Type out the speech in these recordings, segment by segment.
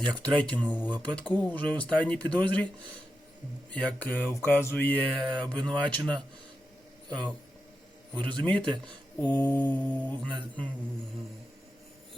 як в третьому випадку, вже останній підозрі, як е, вказує обвинувачена, е, ви розумієте, у,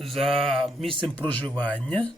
за місцем проживання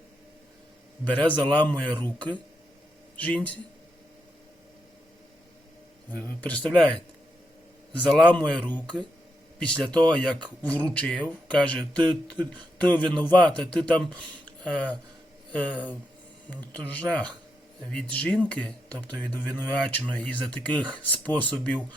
бере, заламує руки жінці. Ви представляєте? Заламує руки після того, як вручив, каже, ти, ти, ти винувата, ти там. Е, е, то жах від жінки, тобто від обвинуваченої, і за таких способів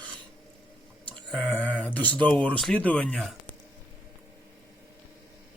е, досудового розслідування.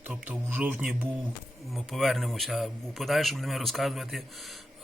Тобто в жовтні був, ми повернемося у подальшому будемо розказувати,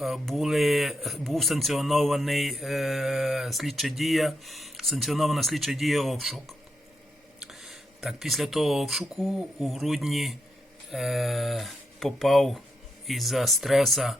е, були, був санкціонований е, слідча дія, санкціонована слідча дія обшук. Так, після того обшуку у грудні е, попав із-за стреса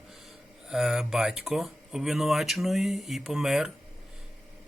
е, батько обвинуваченої і помер.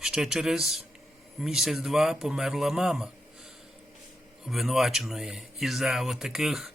Ще через місяць-два померла мама обвинуваченої. Із-за от таких,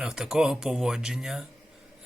е, такого поводження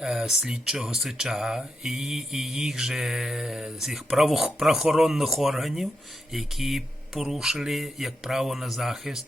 е, слідчого сича і, і їх же право- правоохоронних органів, які порушили як право на захист,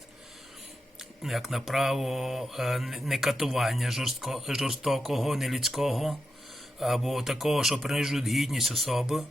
як на право е, не- не катування жорстко, жорстокого, нелюдського, або такого, що принижують гідність особи,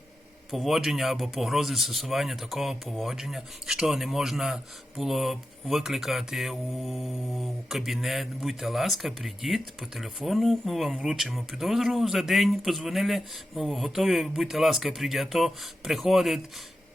поводження або погрози застосування такого поводження, що не можна було викликати у кабінет, будьте ласка, прийдіть по телефону, ми вам вручимо підозру за день, подзвонили, ми готові, будьте ласка, прийдіть, а то приходить.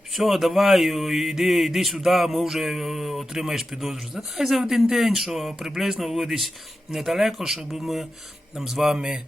Все, давай, іди, іди сюди, ми вже е, отримаєш підозру. Задай за один день, що приблизно ви десь недалеко, щоб ми там з вами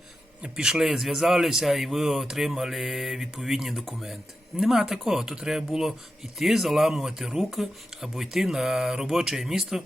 пішли, зв'язалися і ви отримали відповідні документи. Нема такого. Тут треба було йти, заламувати руки або йти на робоче місто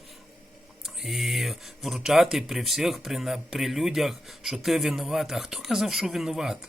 і вручати при всіх, при, при людях, що ти винувата. А хто казав, що винувата?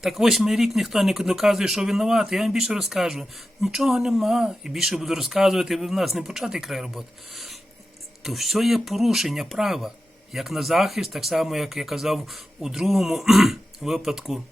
Так восьмий рік ніхто не доказує, що винуватий. Я вам більше розкажу. Нічого нема. І більше буду розказувати, ви в нас не почати край роботи. То все є порушення права. Як на захист, так само, як я казав у другому випадку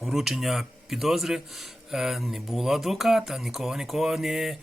вручення підозри, е, не було адвоката, нікого нікого не,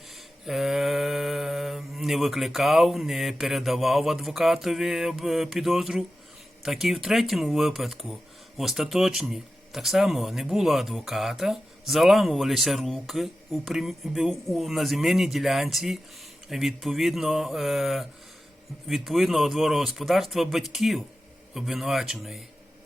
е, не викликав, не передавав адвокатові підозру. Так і в третьому випадку, в остаточній, так само не було адвоката, заламувалися руки у, у, на земельній ділянці, відповідно, е, відповідного дворогосподарства батьків обвинуваченої.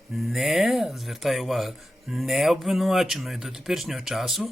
Не, звертаю увагу, не обвинуваченої до теперішнього часу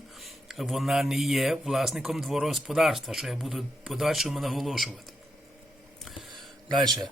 вона не є власником дворогосподарства, що я буду подальшому наголошувати. Далі.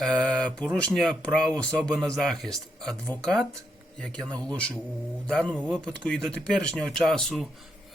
Е, порушення прав особи на захист. Адвокат, як я наголошую, у даному випадку і до теперішнього часу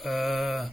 е,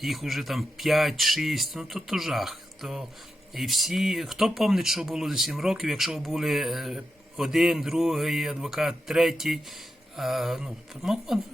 їх уже там 5-6, ну то, то жах. То, і всі, хто пам'ятає, що було за 7 років, якщо були е, один, другий адвокат, третій. Ну,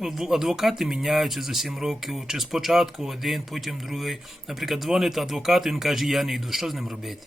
ну, адвокати міняються за 7 років, чи спочатку один, потім другий. Наприклад, дзвонить адвокат, він каже, я не йду. Що з ним робити?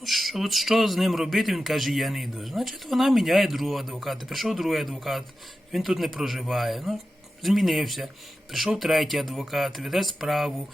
Ну, Що, от що з ним робити? Він каже, я не йду. Значить, вона міняє другого адвоката. Прийшов другий адвокат, він тут не проживає. Ну, змінився. Прийшов третій адвокат, веде справу.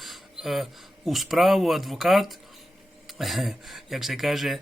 Е, у справу адвокат, як се каже,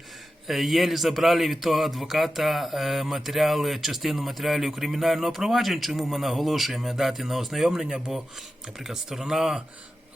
е, єлі забрали від того адвоката е, матеріали, частину матеріалів кримінального провадження, чому ми наголошуємо дати на ознайомлення, бо, наприклад, сторона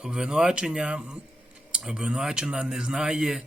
обвинувачення обвинувачена не знає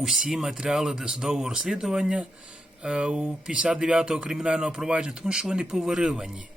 усі матеріали досудового розслідування е, у 59-го кримінального провадження, тому що вони поваривані.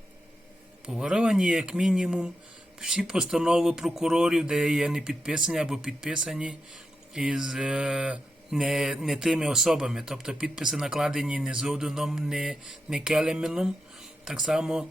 Поваривані, як мінімум, всі постанови прокурорів, де є не підписані або підписані із е, не, не тими особами, тобто підписи накладені не Зодуном, не, не Келеменом. Так само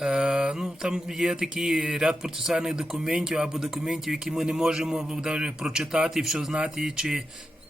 е, ну, там є такий ряд процесуальних документів або документів, які ми не можемо навіть прочитати все знати, чи,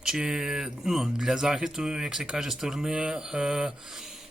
чи ну, для захисту, як се каже, сторони. Е,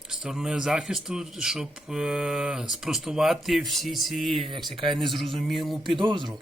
сторони захисту, щоб е, спростувати всі ці, як се каже, незрозумілу підозру.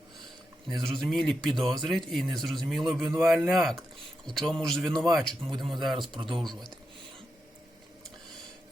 Незрозумілі підозри і незрозумілий обвинувальний акт. У чому ж звинувачують? Будемо зараз продовжувати.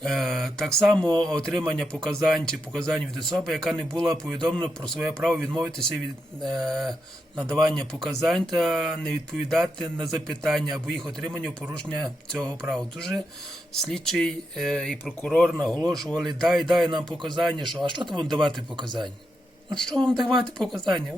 Е, Так само отримання показань чи показань від особи, яка не була повідомлена про своє право відмовитися від е, надавання показань та не відповідати на запитання або їх отримання у порушення цього права. Дуже слідчий е, і прокурор наголошували, дай, дай нам показання, що а що то вам давати показання? Ну що вам давати показання?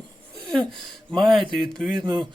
Ви маєте відповідну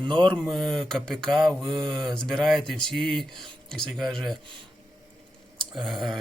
норм КПК, ви збираєте всі, як се каже,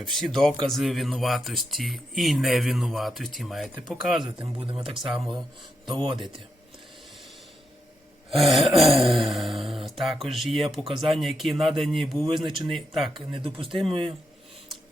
всі докази винуватості і невинуватості маєте показувати. Ми будемо так само доводити. Також є показання, які надані, був визначений так, недопустимою.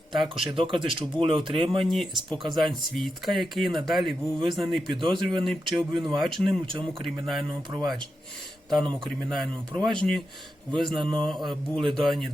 Також є докази, що були отримані з показань свідка, який надалі був визнаний підозрюваним чи обвинуваченим у цьому кримінальному провадженні. В даному кримінальному провадженні визнано е, були дані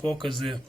покази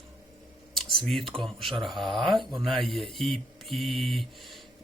свідком Шарга. Вона є і, і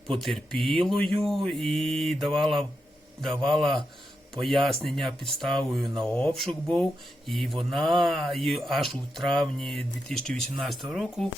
потерпілою, і давала, давала пояснення підставою на обшук був. І вона і аж у травні 2018 року,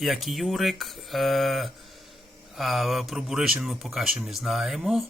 як і Юрик, е, а про Буришин ми поки що не знаємо.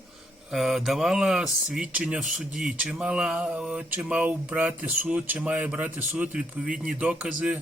е, Давала свідчення в суді, чи мала чи мав брати суд, чи має брати суд відповідні докази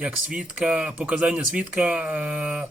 як свідка, показання свідка, е,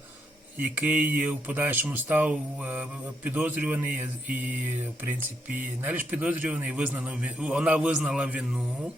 який у подальшому став е, підозрюваний і, в принципі, не лише підозрюваний, визнано, вона визнала вину,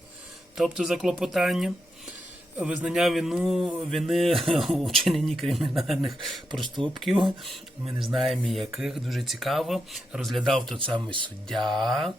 тобто за клопотанням. Визнання вину вини у вчиненні кримінальних проступків. Ми не знаємо яких. Дуже цікаво. Розглядав тот самий суддя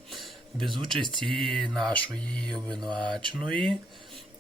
без участі нашої обвинуваченої.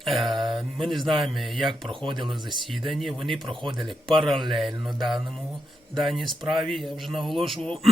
Е, Ми не знаємо, як проходило засідання. Вони проходили паралельно даному даній справі. Я вже наголошував.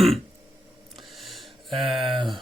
Е,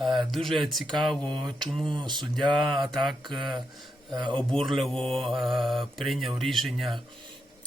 Е, Дуже цікаво, чому суддя так обурливо прийняв рішення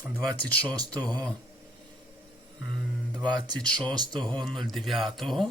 26 26.09 е,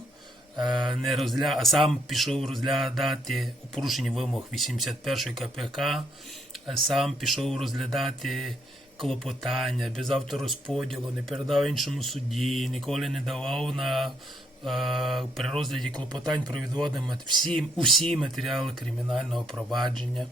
не розгля... а сам пішов розглядати у порушенні вимог 81 КПК, е, сам пішов розглядати клопотання без авторозподілу, не передав іншому судді, ніколи не давав на е, при розгляді клопотань про відводимо всі, усі матеріали кримінального провадження,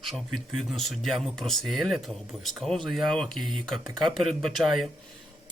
щоб відповідно суддя ми просили, то обов'язково в заявах і КПК передбачає,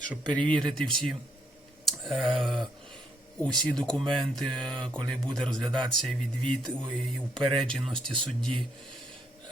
щоб перевірити всі. Е, усі документи, е, коли буде розглядатися відвід і упередженості судді.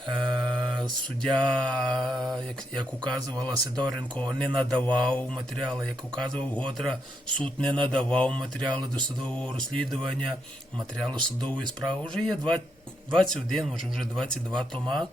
Е, Суддя, як, як указувала Сидоренко, не надавав матеріали, як указував Годра, суд не надавав матеріали до судового розслідування, матеріали судової справи. Вже є два- 21, може вже 22 тома.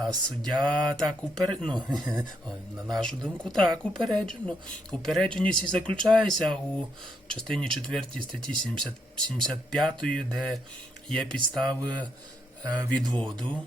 А суддя так уперед... ну, на нашу думку, так упереджено. Упередженість і заключається у частині 4 статті 70, 75, де є підстави е, відводу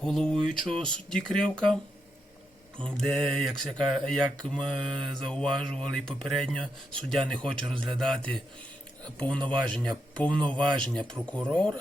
головуючого судді Кривка, де, як, як ми зауважували попередньо, суддя не хоче розглядати повноваження, повноваження прокурора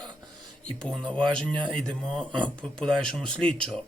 і повноваження йдемо е, по подальшому слідчого.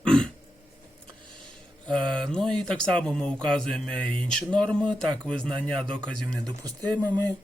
Е, Ну і так само ми вказуємо інші норми, так, визнання доказів недопустимими.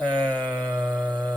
Е,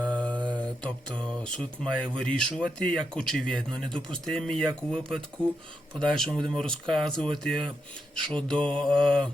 Тобто суд має вирішувати як очевидно недопустимі, як у випадку. В подальшому будемо розказувати щодо е,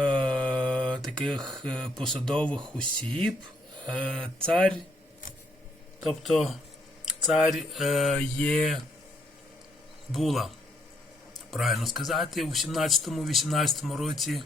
е, таких посадових осіб. Цар, тобто цар е, є була правильно сказати, у 17-18 році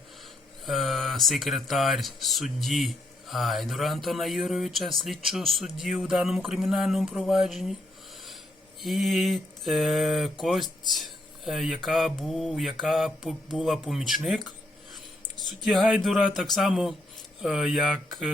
е, секретар судді Айдора Антона Юровича, слідчого судді у даному кримінальному провадженні, і е, кость, е, яка, був, яка була помічник судді Гайдура, так само. Е, Як е,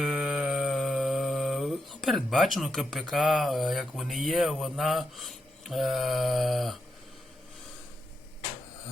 ну, передбачено КПК, е, як вони є, вона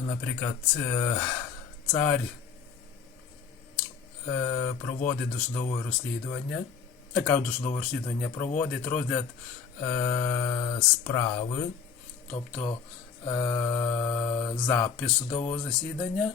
наприклад, цар проводить досудове розслідування, яка досудове розслідування проводить розгляд справи, тобто запис судового засідання,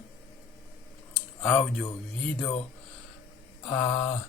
аудіо, відео. А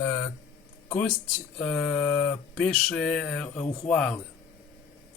е, Кость е, пише е, ухвали.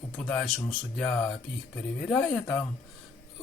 У подальшому суддя їх перевіряє, там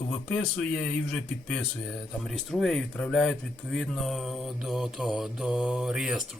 виписує і вже підписує, там реєструє і відправляє відповідно до того, до реєстру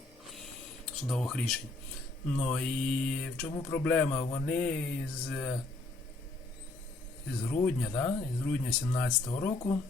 судових рішень. Ну і в чому проблема? Вони із, із грудня, да? із грудня 17-го року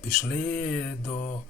пішли до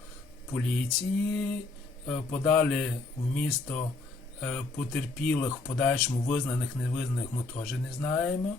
поліції, е, подали в місто е, потерпілих в подальшому визнаних, невизнаних ми теж не знаємо.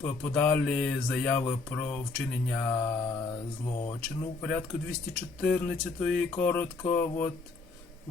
П- Подали заяви про вчинення злочину в порядку 214 коротко. От.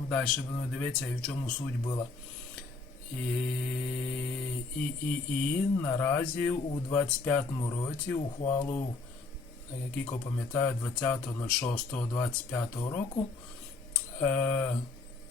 Далі будемо дивитися, і в чому суть була. І, і, і, і наразі у 25-му році ухвалу, який пам'ятаю, 20.06.25 року, е,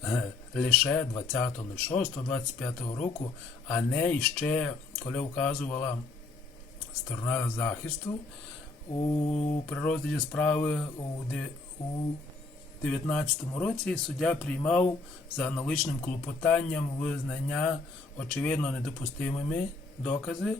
лише 20.06.25 року, а не іще, коли вказувала сторона захисту у при розгляді справи у, де- у 19-му році суддя приймав за аналогічним клопотанням визнання очевидно недопустимими докази,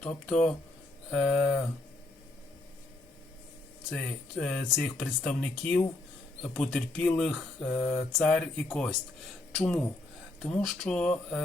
тобто е, цих представників е, потерпілих е, цар і кость. Чому? Тому що, е,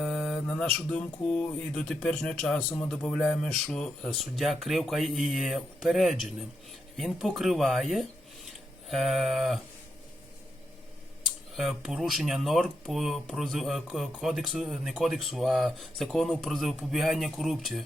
на нашу думку, і до теперішнього часу ми додаємо, що е, суддя Кривка і є упередженим. Він покриває е, е, порушення норм по, е, кодексу, не кодексу, а закону про запобігання корупції.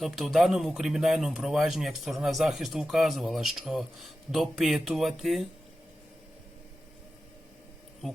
Тобто в даному кримінальному провадженні, як сторона захисту вказувала, що допитувати у,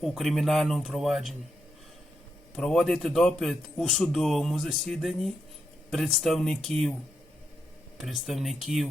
у кримінальному провадженні, проводити допит у судовому засіданні представників, представників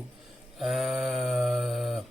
е,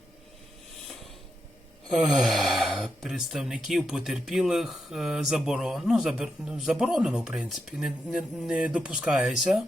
представників потерпілих е, заборон, ну, забор- ну, заборонено, в принципі, не, не, не допускається.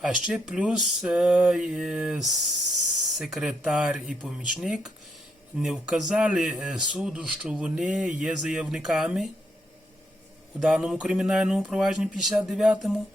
А ще плюс е, секретар і помічник не вказали е, суду, що вони є заявниками у даному кримінальному провадженні 59-му.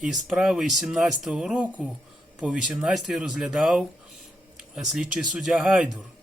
І справи 17-го року по 18-й розглядав е, слідчий суддя Гайдур е,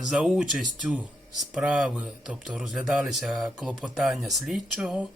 за участю справи, тобто розглядалися клопотання слідчого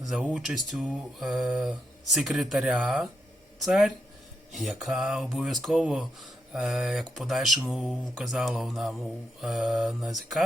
за участю е, секретаря цар, яка обов'язково, е, як в подальшому вказала нам е, НАЗК,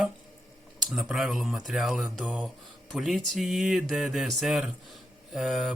направила матеріали до поліції, де ДСР е,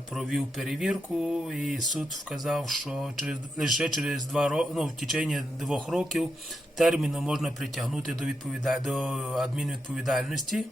провів перевірку, і суд вказав, що через лише через два роки, ну, в течение двох років терміну можна притягнути до відповіда... до адмінвідповідальності.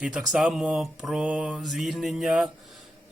І так само про звільнення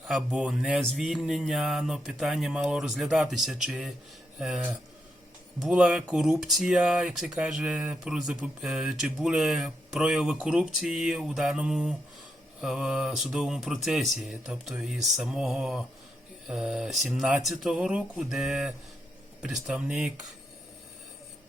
або не звільнення, ну, питання мало розглядатися, чи е, була корупція, як се каже, про е, чи були прояви корупції у даному е, судовому процесі, тобто із самого е, 17-го року, де представник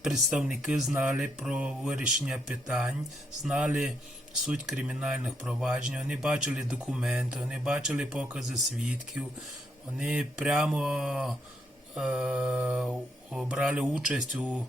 представники знали про вирішення питань, знали суть кримінальних проваджень, вони бачили документи, вони бачили покази свідків, вони прямо е, брали участь у,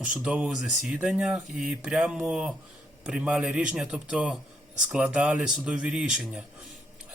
у судових засіданнях і прямо приймали рішення, тобто складали судові рішення.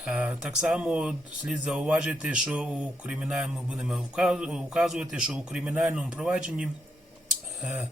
Е, Так само слід зауважити, що у кримінальному будемо вказ- вказувати, що у кримінальному провадженні е,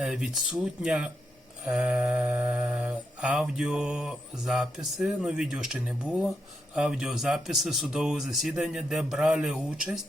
е, відсутня аудіозаписи, ну відео ще не було, аудіозаписи судового засідання, де брали участь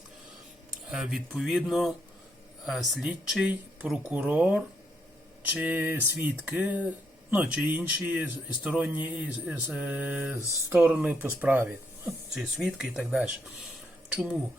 відповідно слідчий, прокурор чи свідки, ну чи інші сторонні е, сторони по справі, ну, чи свідки і так далі. Чому?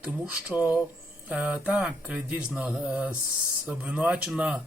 Тому що е, так, дійсно, е, обвинувачена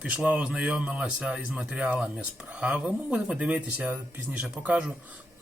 пішла, ознайомилася із матеріалами справи. Ми будемо дивитися, я пізніше покажу,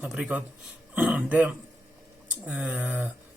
наприклад, де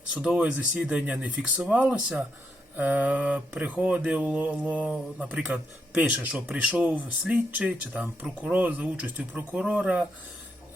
судове засідання не фіксувалося, приходило, наприклад, пише, що прийшов слідчий чи там прокурор за участю прокурора.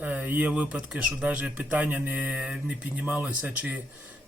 Е, Є випадки, що навіть питання не, не піднімалося, чи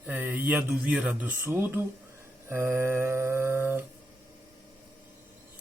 е, є довіра до суду. Е,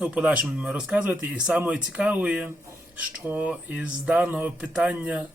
Ну, подальшому будемо розказувати. І саме цікаве, що із даного питання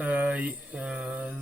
е, е,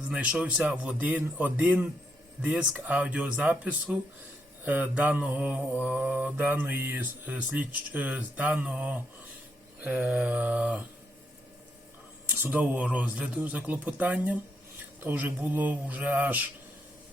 знайшовся в один, один диск аудіозапису е, даного, е, даної е, слідч, е, даного судового розгляду за клопотанням. То вже було вже аж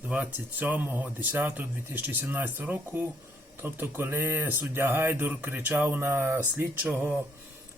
27.10.2017 року. Тобто, коли суддя Гайдур кричав на слідчого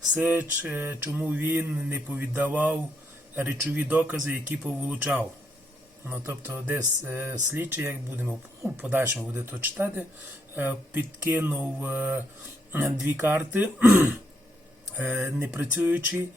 Сич, чому він не повіддавав речові докази, які повилучав. Ну, тобто, десь е, слідчий, як будемо ну, в подальшому буде то читати, е, підкинув е, дві карти, не працюючи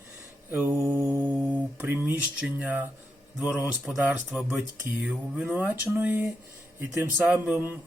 у приміщення дворогосподарства батьків обвинуваченої, і тим самим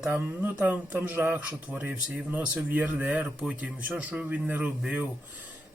там, ну, там, там жах, що творився, і вносив ЄРДР потім, все, що він не робив.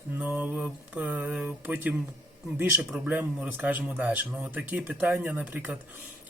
Ну, е, потім більше проблем ми розкажемо далі. Ну, такі питання, наприклад,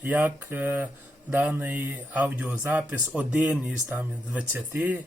як е, даний аудіозапис, один із там 20 е,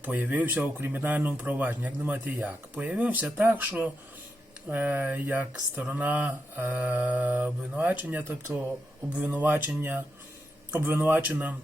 появився у кримінальному провадженні. Як думаєте, як? Появився так, що е, як сторона е, обвинувачення, тобто обвинувачення, обвинувачена,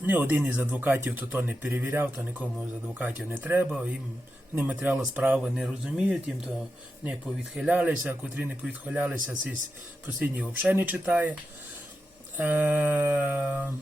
ні один із адвокатів то, то не перевіряв, то нікому з адвокатів не треба, їм не матеріали справи не розуміють, їм то не повідхилялися, котрі не повідхилялися, цей послідній взагалі не читає. Е,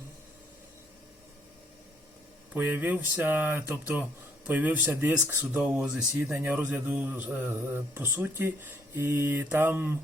появився, тобто появився диск судового засідання розгляду е, по суті, і там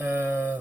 е,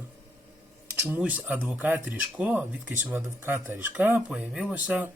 чомусь адвокат Ріжко, відкись у адвоката Ріжка появилося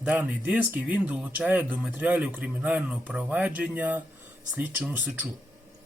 даний диск, і він долучає до матеріалів кримінального провадження слідчому сичу.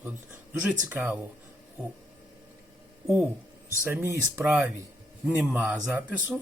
От, дуже цікаво. У, у самій справі нема запису,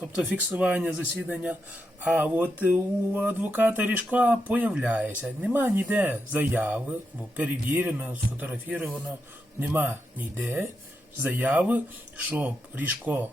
тобто фіксування засідання. А от у адвоката Ріжка появляється. Нема ніде заяви, бо перевірено, сфотографіровано, нема ніде заяви, щоб Ріжко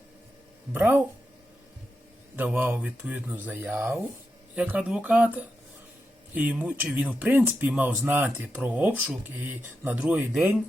брав, давав відповідну заяву як адвоката. І йому, чи він, в принципі, мав знати про обшук, і на другий день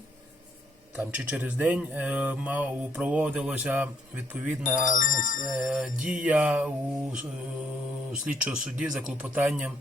там чи через день е, мав проводилася відповідна е, дія у, с- слідчого судді за клопотанням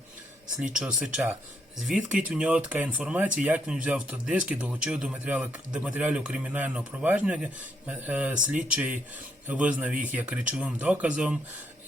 слідчого сича. Звідки у нього така інформація, як він взяв той диск і долучив до матеріалу до матеріалів кримінального провадження, е, слідчий визнав їх як речовим доказом.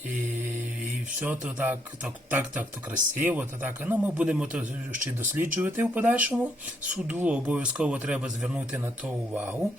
І, і все то так, так, так, так, то красиво, то так. Ну, ми будемо то ще досліджувати в подальшому. Суду обов'язково треба звернути на то увагу,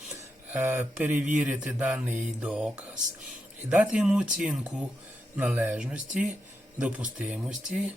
е, перевірити даний доказ і дати йому оцінку належності, допустимості,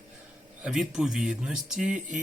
відповідності і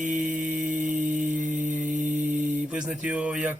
визнати його як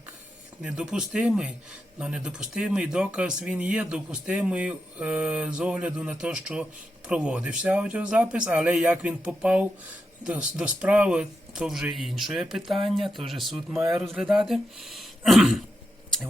недопустимий. Ну, недопустимий доказ він є допустимий е, з огляду на те, що проводився аудіозапис, але як він попав до, до справи, то вже інше питання, то вже суд має розглядати.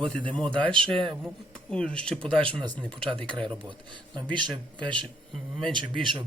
От ідемо далі. Ще подальше у нас не початий край роботи. Більше, більше, менше більше.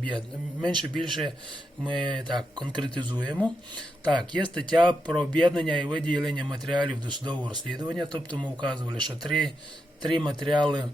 Менше більше ми так конкретизуємо. Так, є стаття про об'єднання і виділення матеріалів до судового розслідування. Тобто ми вказували, що три, три матеріали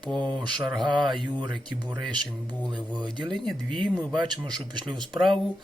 по Шарга, Юрик і Буришин були виділені. Дві ми бачимо, що пішли у справу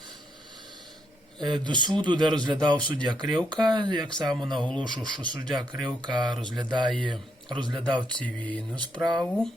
до суду, де розглядав суддя Кривка. Як само наголошую, що суддя Кривка розглядає, розглядав цивільну справу.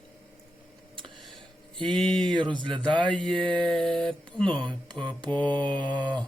І розглядає ну, по, по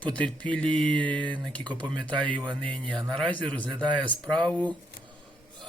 потерпілі, наскільки пам'ятаю Іванині, а наразі розглядає справу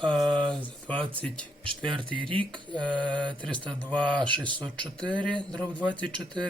е, 24 рік е, 302 604 дроб 24